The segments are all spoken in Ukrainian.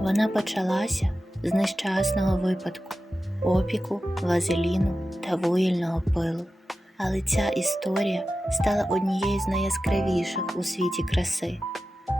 Вона почалася з нещасного випадку, опіку, вазеліну та вугільного пилу. Але ця історія стала однією з найяскравіших у світі краси.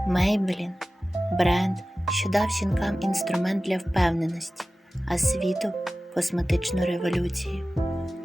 Maybelline – бренд, що дав жінкам інструмент для впевненості, а світу косметичну революцію.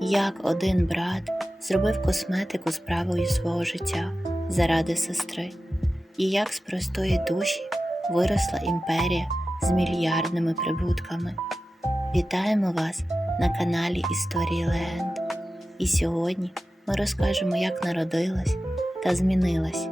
Як один брат зробив косметику справою свого життя заради сестри, і як з простої душі виросла імперія з мільярдними прибутками. Вітаємо вас на каналі Історії Легенд. І сьогодні ми розкажемо, як народилась та змінилась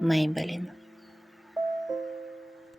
Мейбелін.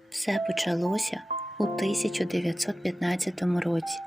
Все почалося у 1915 році,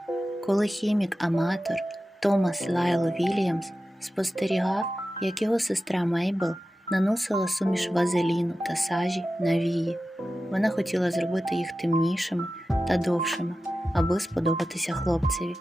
коли хімік-аматор Томас Лайло Вільямс спостерігав, як його сестра Мейбл наносила суміш вазеліну та сажі на вії. Вона хотіла зробити їх темнішими та довшими, аби сподобатися хлопцеві.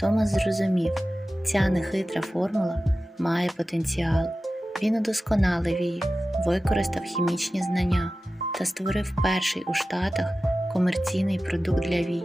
Томас зрозумів, ця нехитра формула має потенціал. Він удосконалив її, використав хімічні знання та створив перший у Штатах комерційний продукт для вій.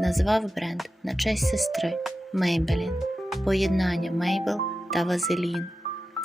Назвав бренд на честь сестри Maybelline, поєднання Мейбл та Вазелін.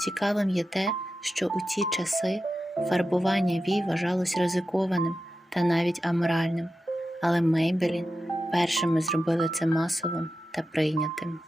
Цікавим є те, що у ті часи фарбування вій вважалось ризикованим та навіть аморальним, але Maybelline першими зробили це масовим та прийнятим.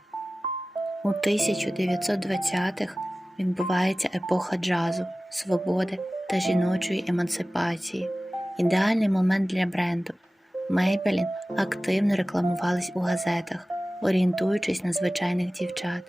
У 1920-х відбувається епоха джазу, свободи та жіночої емансипації. Ідеальний момент для бренду. Maybelline активно рекламувались у газетах, орієнтуючись на звичайних дівчат.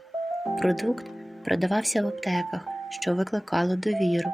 Продукт продавався в аптеках, що викликало довіру.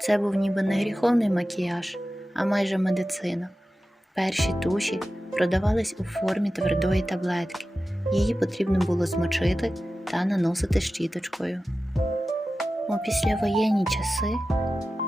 Це був ніби не гріховний макіяж, а майже медицина. Перші туші продавались у формі твердої таблетки. Її потрібно було змочити та наносити щіточкою. У післявоєнні часи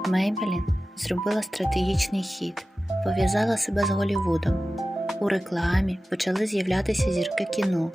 Maybelline зробила стратегічний хід, пов'язала себе з Голлівудом. У рекламі почали з'являтися зірки кіно,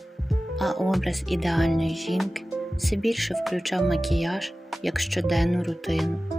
а образ ідеальної жінки все більше включав макіяж як щоденну рутину.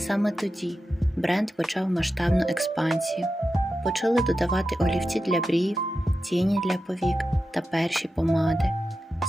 Саме тоді бренд почав масштабну експансію. Почали додавати олівці для брів, тіні для повік та перші помади.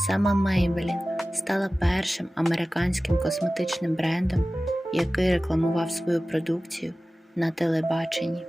Саме Maybelline стала першим американським косметичним брендом, який рекламував свою продукцію на телебаченні.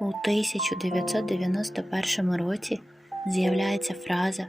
У 1991 році з'являється фраза,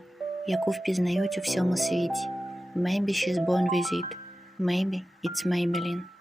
яку впізнають у всьому світі Maybe she's born with it, maybe it's Maybelline.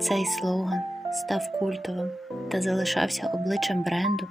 Цей слоган став культовим та залишався обличчям бренду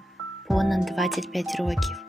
понад 25 років.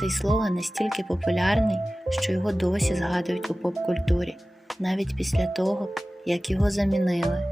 Цей слоган настільки популярний, що його досі згадують у поп-культурі, навіть після того, як його замінили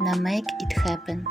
на Make It Happen.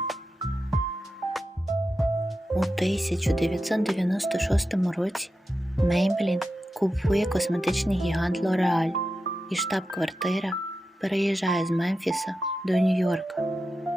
У 1996 році Maybelline купує косметичний гігант L'Oreal і штаб-квартира переїжджає з Мемфіса до Нью-Йорка.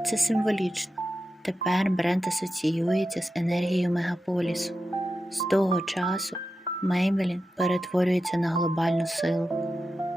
Це символічно. Тепер бренд асоціюється з енергією мегаполісу. З того часу Maybelline перетворюється на глобальну силу.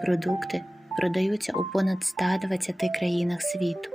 Продукти продаються у понад 120 країнах світу.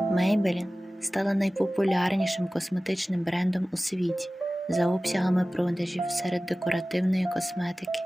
Maybelline стала найпопулярнішим косметичним брендом у світі за обсягами продажів серед декоративної косметики.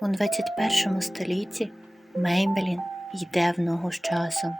У 21 столітті Maybelline йде в ногу з часом.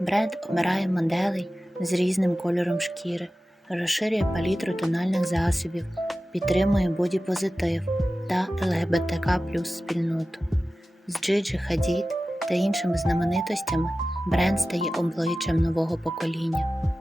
Бренд обирає моделей з різним кольором шкіри, розширює палітру тональних засобів, підтримує бодіпозитив та ЛГБТК плюс спільноту. З Джиджі Хадід та іншими знаменитостями бренд стає обличчям нового покоління.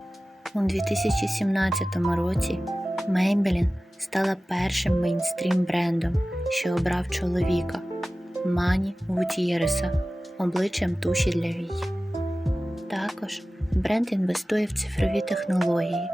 У 2017 році Maybelline стала першим мейнстрім брендом, що обрав чоловіка Мані Гутієреса обличчям туші для вій. Також бренд інвестує в цифрові технології.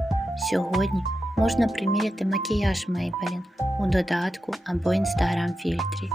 Сьогодні можна приміряти макіяж Maybelline у додатку або Instagram фільтрі.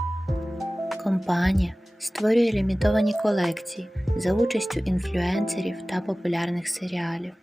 Компанія створює лімітовані колекції за участю інфлюенсерів та популярних серіалів.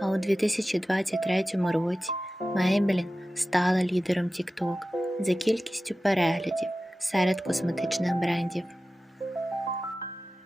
А у 2023 році Maybelline стала лідером TikTok за кількістю переглядів серед косметичних брендів.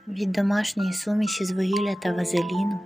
Від домашньої суміші з вугілля та вазеліну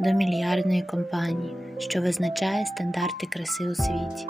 до мільярдної компанії, що визначає стандарти краси у світі.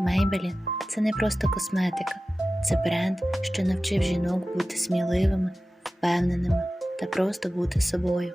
Maybelline – це не просто косметика, це бренд, що навчив жінок бути сміливими, впевненими та просто бути собою.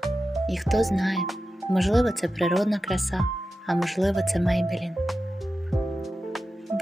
І хто знає, можливо, це природна краса, а можливо, це Maybelline.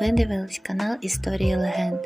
Ви дивились канал Історії легенд.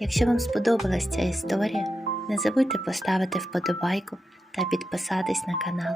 Якщо вам сподобалась ця історія, не забудьте поставити вподобайку та підписатись на канал.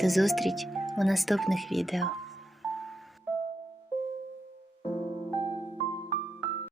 До зустрічі у наступних відео.